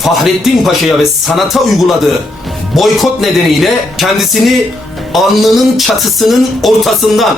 Fahrettin Paşa'ya ve sanata uyguladığı boykot nedeniyle kendisini alnının çatısının ortasından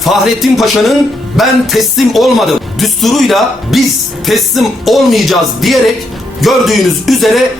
Fahrettin Paşa'nın ben teslim olmadım düsturuyla biz teslim olmayacağız diyerek gördüğünüz üzere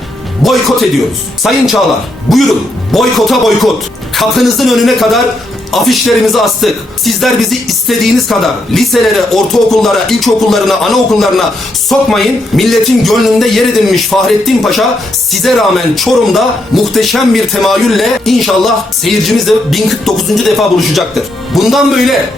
boykot ediyoruz. Sayın Çağlar buyurun boykota boykot. Kapınızın önüne kadar afişlerimizi astık. Sizler bizi istediğiniz kadar liselere, ortaokullara, ilkokullarına, anaokullarına sokmayın. Milletin gönlünde yer edinmiş Fahrettin Paşa size rağmen Çorum'da muhteşem bir temayülle inşallah seyircimizle 1049. defa buluşacaktır. Bundan böyle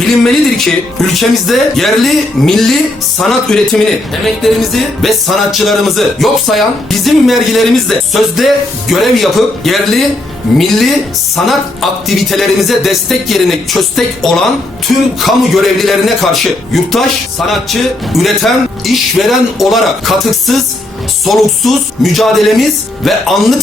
Bilinmelidir ki ülkemizde yerli milli sanat üretimini, emeklerimizi ve sanatçılarımızı yok sayan bizim vergilerimizle sözde görev yapıp yerli milli sanat aktivitelerimize destek yerine köstek olan tüm kamu görevlilerine karşı yurttaş, sanatçı, üreten, işveren olarak katıksız, soluksuz mücadelemiz ve anlık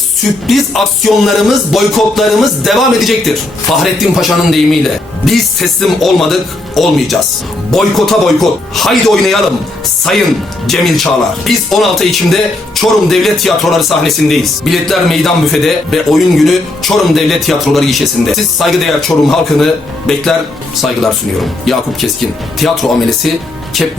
sürpriz aksiyonlarımız, boykotlarımız devam edecektir. Fahrettin Paşa'nın deyimiyle biz teslim olmadık, olmayacağız. Boykota boykot. Haydi oynayalım Sayın Cemil Çağlar. Biz 16 Ekim'de Çorum Devlet Tiyatroları sahnesindeyiz. Biletler meydan büfede ve oyun günü Çorum Devlet Tiyatroları gişesinde. Siz saygıdeğer Çorum halkını bekler, saygılar sunuyorum. Yakup Keskin, tiyatro amelesi, Kep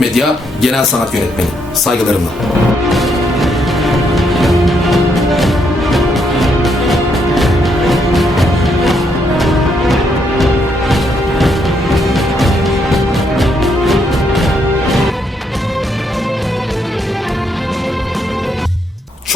Medya Genel Sanat Yönetmeni. Saygılarımla.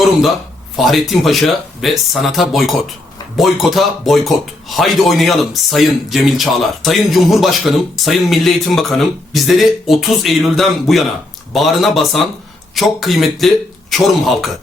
Çorum'da Fahrettin Paşa ve sanata boykot. Boykota boykot. Haydi oynayalım Sayın Cemil Çağlar. Sayın Cumhurbaşkanım, Sayın Milli Eğitim Bakanım bizleri 30 Eylül'den bu yana bağrına basan çok kıymetli Çorum halkı.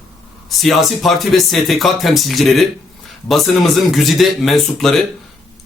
Siyasi parti ve STK temsilcileri, basınımızın güzide mensupları,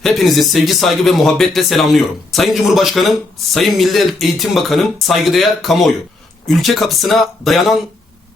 Hepinizi sevgi, saygı ve muhabbetle selamlıyorum. Sayın Cumhurbaşkanım, Sayın Milli Eğitim Bakanım, saygıdeğer kamuoyu. Ülke kapısına dayanan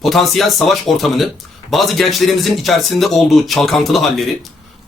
potansiyel savaş ortamını, bazı gençlerimizin içerisinde olduğu çalkantılı halleri,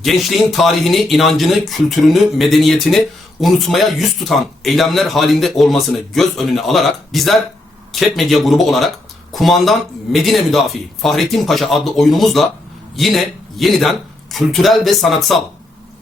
gençliğin tarihini, inancını, kültürünü, medeniyetini unutmaya yüz tutan eylemler halinde olmasını göz önüne alarak bizler Kep Medya grubu olarak kumandan Medine Müdafii Fahrettin Paşa adlı oyunumuzla yine yeniden kültürel ve sanatsal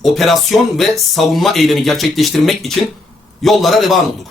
operasyon ve savunma eylemi gerçekleştirmek için yollara revan olduk.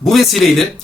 Bu vesileyle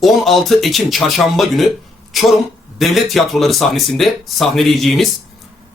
16 Ekim çarşamba günü Çorum Devlet Tiyatroları sahnesinde sahneleyeceğimiz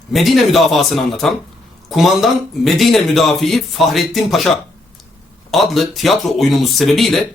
Medine müdafasını anlatan Kumandan Medine Müdafii Fahrettin Paşa adlı tiyatro oyunumuz sebebiyle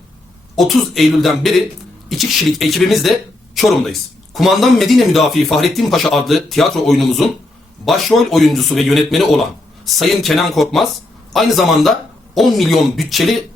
30 Eylül'den beri iki kişilik ekibimizle Çorum'dayız. Kumandan Medine Müdafii Fahrettin Paşa adlı tiyatro oyunumuzun başrol oyuncusu ve yönetmeni olan Sayın Kenan Korkmaz aynı zamanda 10 milyon bütçeli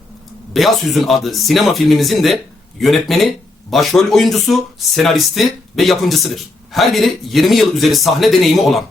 Beyaz Hüzün adlı sinema filmimizin de yönetmeni, başrol oyuncusu, senaristi ve yapımcısıdır. Her biri 20 yıl üzeri sahne deneyimi olan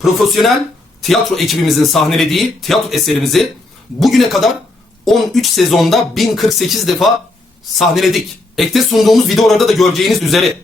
profesyonel tiyatro ekibimizin sahnelediği tiyatro eserimizi bugüne kadar 13 sezonda 1048 defa sahneledik. Ekte sunduğumuz videolarda da göreceğiniz üzere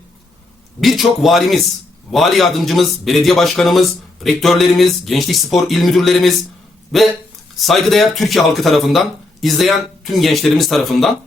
birçok valimiz, vali yardımcımız, belediye başkanımız, rektörlerimiz, gençlik spor il müdürlerimiz ve saygıdeğer Türkiye halkı tarafından izleyen tüm gençlerimiz tarafından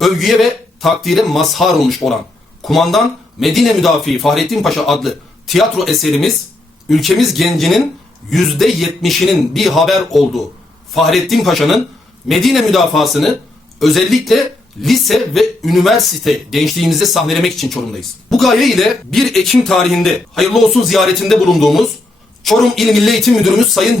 övgüye ve takdire mazhar olmuş olan kumandan Medine Müdafii Fahrettin Paşa adlı tiyatro eserimiz ülkemiz gencinin yüzde yetmişinin bir haber olduğu Fahrettin Paşa'nın Medine müdafasını özellikle lise ve üniversite gençliğimizde sahnelemek için Çorum'dayız. Bu gaye ile 1 Ekim tarihinde hayırlı olsun ziyaretinde bulunduğumuz Çorum İl Milli Eğitim Müdürümüz Sayın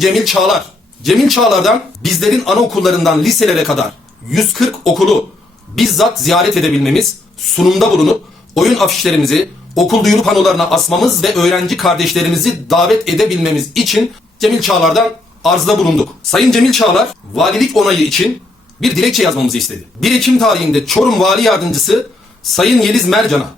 Cemil Çağlar. Cemil Çağlar'dan bizlerin anaokullarından liselere kadar 140 okulu bizzat ziyaret edebilmemiz, sunumda bulunup oyun afişlerimizi okul duyuru panolarına asmamız ve öğrenci kardeşlerimizi davet edebilmemiz için Cemil Çağlar'dan arzda bulunduk. Sayın Cemil Çağlar valilik onayı için bir dilekçe yazmamızı istedi. 1 Ekim tarihinde Çorum Vali Yardımcısı Sayın Yeliz Mercan'a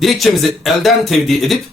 dilekçemizi elden tevdi edip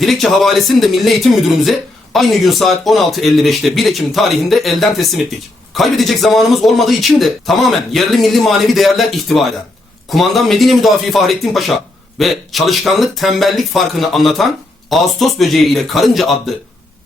dilekçe havalesini de Milli Eğitim Müdürümüze aynı gün saat 16.55'te 1 Ekim tarihinde elden teslim ettik. Kaybedecek zamanımız olmadığı için de tamamen yerli milli manevi değerler ihtiva eden, kumandan Medine Müdafii Fahrettin Paşa ve çalışkanlık tembellik farkını anlatan Ağustos Böceği ile Karınca adlı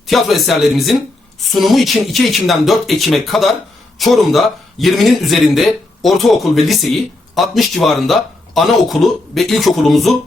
tiyatro eserlerimizin sunumu için 2 Ekim'den 4 Ekim'e kadar Çorum'da 20'nin üzerinde ortaokul ve liseyi 60 civarında anaokulu ve ilkokulumuzu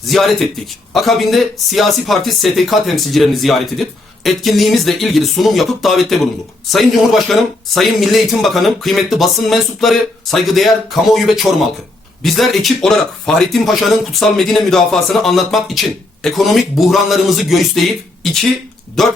ziyaret ettik. Akabinde siyasi parti STK temsilcilerini ziyaret edip etkinliğimizle ilgili sunum yapıp davette bulunduk. Sayın Cumhurbaşkanım, Sayın Milli Eğitim Bakanım, kıymetli basın mensupları, saygıdeğer kamuoyu ve Çorum halkı. Bizler ekip olarak Fahrettin Paşa'nın kutsal Medine müdafasını anlatmak için ekonomik buhranlarımızı göğüsleyip 2-4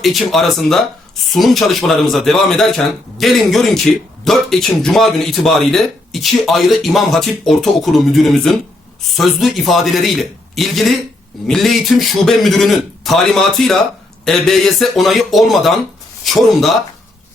Ekim arasında sunum çalışmalarımıza devam ederken gelin görün ki 4 Ekim Cuma günü itibariyle iki ayrı İmam Hatip Ortaokulu müdürümüzün sözlü ifadeleriyle ilgili Milli Eğitim Şube Müdürü'nün talimatıyla EBYS onayı olmadan Çorum'da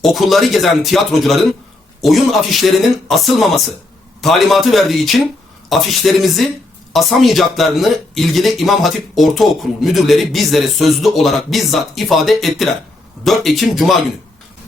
okulları gezen tiyatrocuların oyun afişlerinin asılmaması talimatı verdiği için afişlerimizi asamayacaklarını ilgili İmam Hatip Ortaokul müdürleri bizlere sözlü olarak bizzat ifade ettiler. 4 Ekim Cuma günü.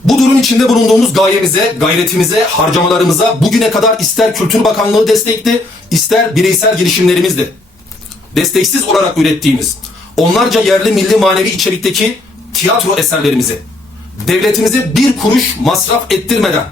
Bu durum içinde bulunduğumuz gayemize, gayretimize, harcamalarımıza bugüne kadar ister Kültür Bakanlığı destekli, ister bireysel girişimlerimizdi. Desteksiz olarak ürettiğimiz onlarca yerli milli manevi içerikteki tiyatro eserlerimizi devletimize bir kuruş masraf ettirmeden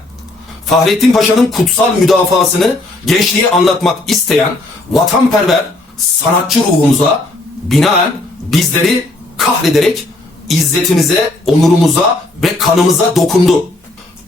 Fahrettin Paşa'nın kutsal müdafasını gençliğe anlatmak isteyen vatanperver sanatçı ruhumuza binaen bizleri kahrederek izzetimize, onurumuza ve kanımıza dokundu.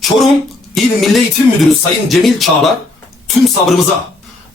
Çorum İl Milli Eğitim Müdürü Sayın Cemil Çağlar tüm sabrımıza,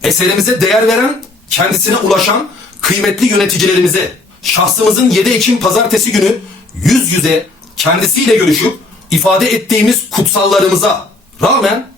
eserimize değer veren, kendisine ulaşan kıymetli yöneticilerimize, şahsımızın 7 Ekim pazartesi günü yüz yüze kendisiyle görüşüp ifade ettiğimiz kutsallarımıza rağmen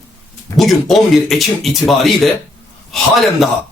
bugün 11 Ekim itibariyle halen daha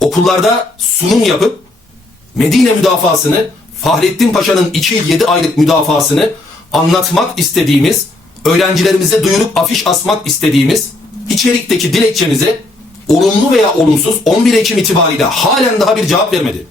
okullarda sunum yapıp Medine müdafasını, Fahrettin Paşa'nın 2 yıl 7 aylık müdafasını anlatmak istediğimiz, öğrencilerimize duyurup afiş asmak istediğimiz içerikteki dilekçemize olumlu veya olumsuz 11 Ekim itibariyle halen daha bir cevap vermedi.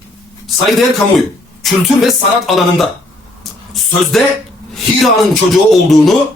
Saygıdeğer kamuoyu, kültür ve sanat alanında sözde Hira'nın çocuğu olduğunu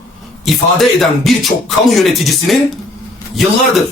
ifade eden birçok kamu yöneticisinin yıllardır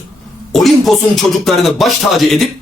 Olimpos'un çocuklarını baş tacı edip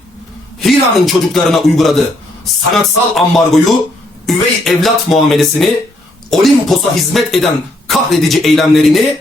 Hira'nın çocuklarına uyguladığı sanatsal ambargoyu, üvey evlat muamelesini, Olimpos'a hizmet eden kahredici eylemlerini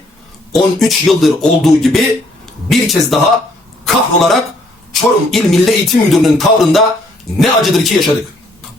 13 yıldır olduğu gibi bir kez daha kahrolarak Çorum İl Milli Eğitim Müdürlüğü'nün tavrında ne acıdır ki yaşadık.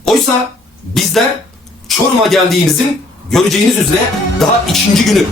Oysa bizler Çorum'a geldiğimizin göreceğiniz üzere daha ikinci günü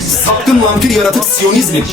sapkın vampir yaratık Siyonizmin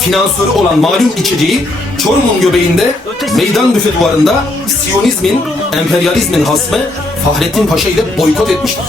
finansörü olan malum içeceği Çorum'un göbeğinde meydan büfe duvarında Siyonizmin, emperyalizmin hasmı Fahrettin Paşa ile boykot etmiştir.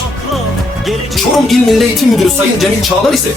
Çorum İl Milli Eğitim Müdürü Sayın Cemil Çağlar ise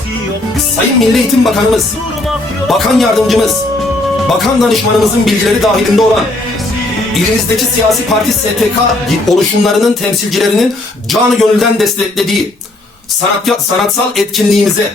Sayın Milli Eğitim Bakanımız, Bakan Yardımcımız, Bakan Danışmanımızın bilgileri dahilinde olan ilinizdeki siyasi parti STK oluşumlarının temsilcilerinin canı gönülden desteklediği sanat, sanatsal etkinliğimize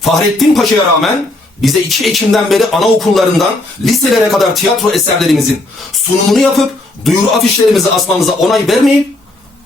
Fahrettin Paşa'ya rağmen bize 2 Ekim'den beri anaokullarından liselere kadar tiyatro eserlerimizin sunumunu yapıp duyuru afişlerimizi asmamıza onay vermeyip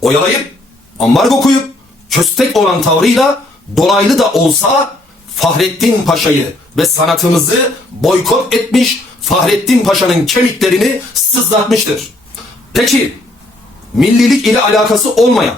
oyalayıp ambargo koyup köstek olan tavrıyla dolaylı da olsa Fahrettin Paşa'yı ve sanatımızı boykot etmiş, Fahrettin Paşa'nın kemiklerini sızlatmıştır. Peki, millilik ile alakası olmayan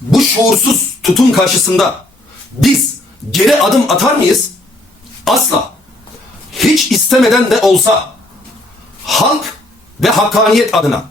bu şuursuz tutum karşısında biz geri adım atar mıyız? Asla. Hiç istemeden de olsa halk ve hakkaniyet adına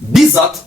bizzat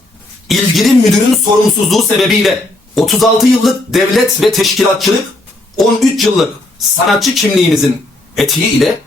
ilgili müdürün sorumsuzluğu sebebiyle 36 yıllık devlet ve teşkilatçılık 13 yıllık sanatçı kimliğimizin etiği ile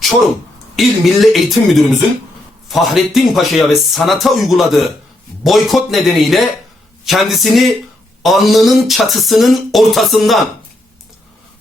Çorum İl Milli Eğitim Müdürümüzün Fahrettin Paşa'ya ve sanata uyguladığı boykot nedeniyle kendisini alnının çatısının ortasından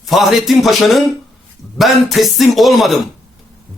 Fahrettin Paşa'nın ben teslim olmadım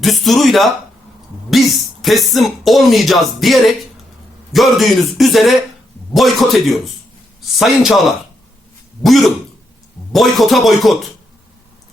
düsturuyla biz teslim olmayacağız diyerek gördüğünüz üzere boykot ediyoruz. Sayın Çağlar buyurun boykota boykot.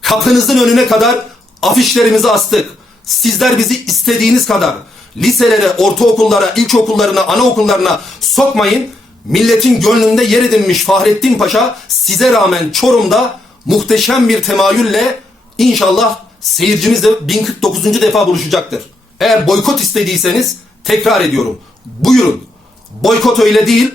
Kapınızın önüne kadar afişlerimizi astık. Sizler bizi istediğiniz kadar liselere, ortaokullara, ilkokullarına, anaokullarına sokmayın. Milletin gönlünde yer edinmiş Fahrettin Paşa size rağmen Çorum'da muhteşem bir temayülle inşallah seyircimizle 1049. defa buluşacaktır. Eğer boykot istediyseniz tekrar ediyorum. Buyurun. Boykot öyle değil,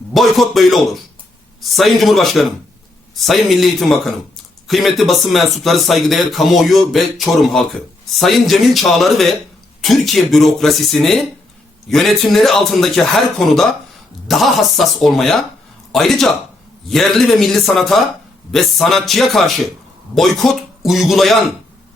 boykot böyle olur. Sayın Cumhurbaşkanım, Sayın Milli Eğitim Bakanım, kıymetli basın mensupları, saygıdeğer kamuoyu ve Çorum halkı. Sayın Cemil Çağlar'ı ve Türkiye bürokrasisini yönetimleri altındaki her konuda daha hassas olmaya, ayrıca yerli ve milli sanata ve sanatçıya karşı boykot uygulayan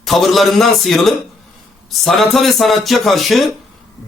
tavırlarından sıyrılıp sanata ve sanatçıya karşı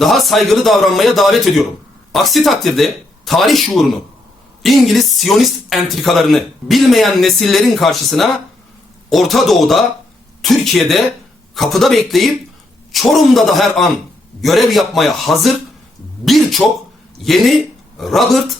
daha saygılı davranmaya davet ediyorum. Aksi takdirde tarih şuurunu, İngiliz Siyonist entrikalarını bilmeyen nesillerin karşısına Orta Doğu'da, Türkiye'de kapıda bekleyip Çorum'da da her an görev yapmaya hazır birçok yeni Robert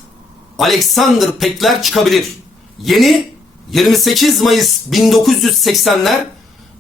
Alexander Peck'ler çıkabilir. Yeni 28 Mayıs 1980'ler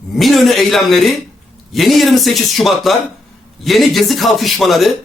Milönü eylemleri, yeni 28 Şubatlar, yeni gezi kalkışmaları,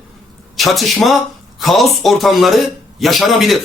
çatışma, kaos ortamları yaşanabilir.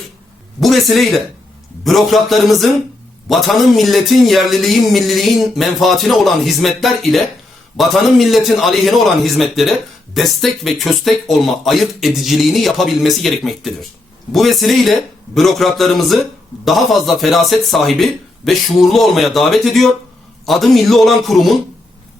Bu vesileyle bürokratlarımızın vatanın, milletin, yerliliğin, milliliğin menfaatine olan hizmetler ile vatanın, milletin aleyhine olan hizmetlere destek ve köstek olma ayırt ediciliğini yapabilmesi gerekmektedir. Bu vesileyle bürokratlarımızı daha fazla feraset sahibi ve şuurlu olmaya davet ediyor. Adı milli olan kurumun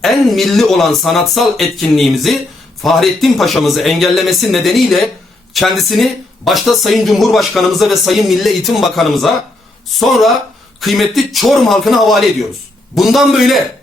en milli olan sanatsal etkinliğimizi Fahrettin Paşa'mızı engellemesi nedeniyle kendisini başta Sayın Cumhurbaşkanımıza ve Sayın Milli Eğitim Bakanımıza sonra kıymetli Çorum halkına havale ediyoruz. Bundan böyle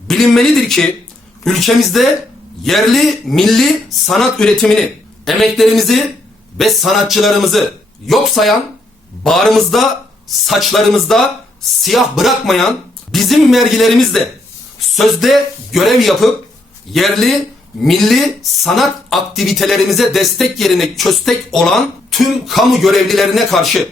bilinmelidir ki ülkemizde yerli milli sanat üretimini, emeklerimizi ve sanatçılarımızı yok sayan, bağrımızda, saçlarımızda siyah bırakmayan bizim vergilerimiz de sözde görev yapıp yerli milli sanat aktivitelerimize destek yerine köstek olan tüm kamu görevlilerine karşı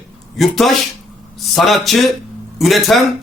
yurttaş, sanatçı, üreten,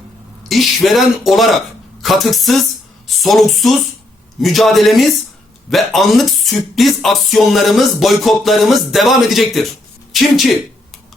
işveren olarak katıksız, soluksuz mücadelemiz ve anlık sürpriz aksiyonlarımız, boykotlarımız devam edecektir. Kim ki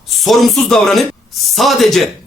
sorumsuz davranıp sadece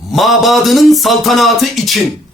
mabadının saltanatı için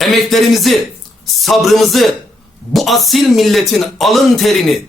emeklerimizi, sabrımızı, bu asil milletin alın terini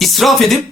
israf edip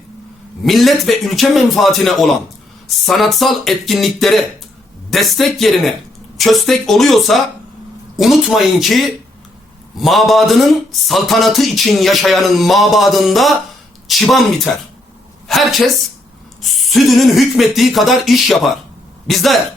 millet ve ülke menfaatine olan sanatsal etkinliklere destek yerine köstek oluyorsa unutmayın ki mabadının saltanatı için yaşayanın mabadında çıban biter. Herkes südünün hükmettiği kadar iş yapar. Bizler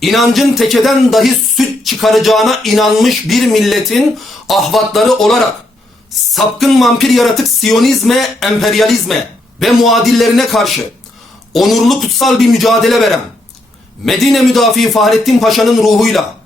inancın tekeden dahi süt çıkaracağına inanmış bir milletin ahvatları olarak sapkın vampir yaratık siyonizme, emperyalizme ve muadillerine karşı onurlu kutsal bir mücadele veren Medine müdafi Fahrettin Paşa'nın ruhuyla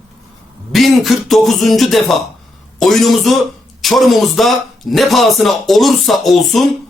1049. defa oyunumuzu Çorum'umuzda ne pahasına olursa olsun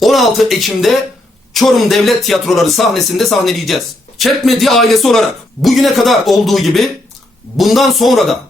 16 Ekim'de Çorum Devlet Tiyatroları sahnesinde sahneleyeceğiz. Kep Medya ailesi olarak bugüne kadar olduğu gibi bundan sonra da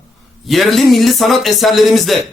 yerli milli sanat eserlerimizle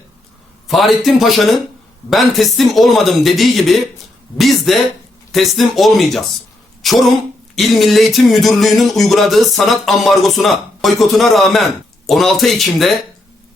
Fahrettin Paşa'nın ben teslim olmadım dediği gibi biz de teslim olmayacağız. Çorum İl Milli Eğitim Müdürlüğü'nün uyguladığı sanat ambargosuna, boykotuna rağmen 16 Ekim'de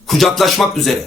kucaklaşmak üzere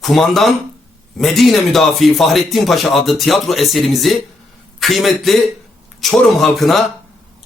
kumandan Medine Müdafi Fahrettin Paşa adlı tiyatro eserimizi kıymetli Çorum halkına,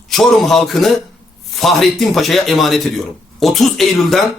Çorum halkını Fahrettin Paşa'ya emanet ediyorum. 30 Eylül'den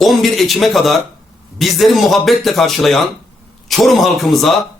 11 Ekim'e kadar bizleri muhabbetle karşılayan Çorum halkımıza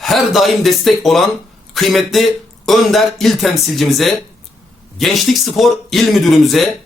her daim destek olan kıymetli Önder il temsilcimize, Gençlik Spor İl Müdürümüze,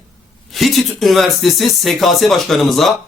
Hitit Üniversitesi SKS Başkanımıza,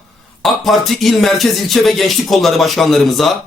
AK Parti İl Merkez İlçe ve Gençlik Kolları Başkanlarımıza,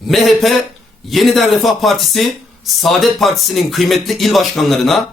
MHP Yeniden Refah Partisi, Saadet Partisi'nin kıymetli il başkanlarına,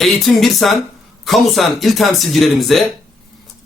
Eğitim Birsen, Kamusen il temsilcilerimize,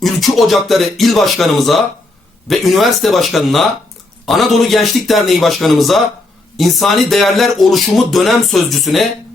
Ülkü Ocakları il başkanımıza ve üniversite başkanına, Anadolu Gençlik Derneği başkanımıza, İnsani Değerler Oluşumu dönem sözcüsüne,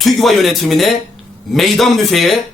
TÜGVA yönetimine, Meydan Büfe'ye,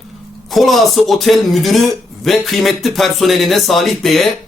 Kolağası Otel Müdürü ve kıymetli personeline Salih Bey'e,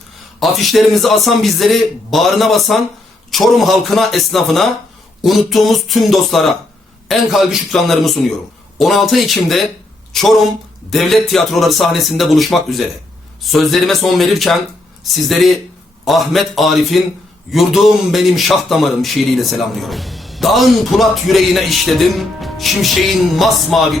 afişlerimizi asan bizleri bağrına basan Çorum halkına, esnafına, unuttuğumuz tüm dostlara en kalbi şükranlarımı sunuyorum. 16 Ekim'de Çorum Devlet Tiyatroları sahnesinde buluşmak üzere. Sözlerime son verirken sizleri Ahmet Arif'in Yurdum Benim Şah Damarım şiiriyle selamlıyorum. Dağın pulat yüreğine işledim, şimşeğin masmavi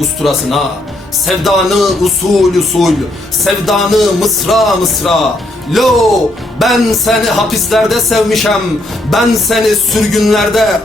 usturasına, sevdanı usul usul, sevdanı mısra mısra. Lo, ben seni hapislerde sevmişem, ben seni sürgünlerde.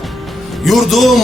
Yurdum,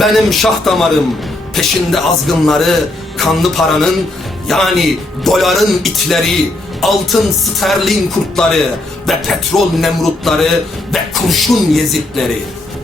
Benim şah damarım peşinde azgınları, kanlı paranın yani doların itleri, altın sterlin kurtları ve petrol nemrutları ve kurşun yezitleri.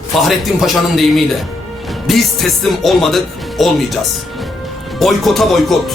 Fahrettin Paşa'nın deyimiyle biz teslim olmadık, olmayacağız. Boykota boykot.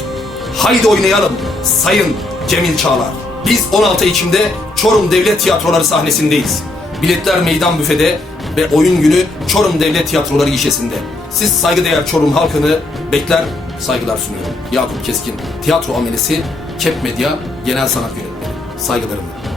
Haydi oynayalım Sayın Cemil Çağlar. Biz 16 Ekim'de Çorum Devlet Tiyatroları sahnesindeyiz. Biletler meydan büfede ve oyun günü Çorum Devlet Tiyatroları gişesinde. Siz saygıdeğer Çorum halkını bekler, saygılar sunuyorum. Yakup Keskin, tiyatro amelesi, Kep Medya Genel Sanat Yönetmeni. Saygılarımla.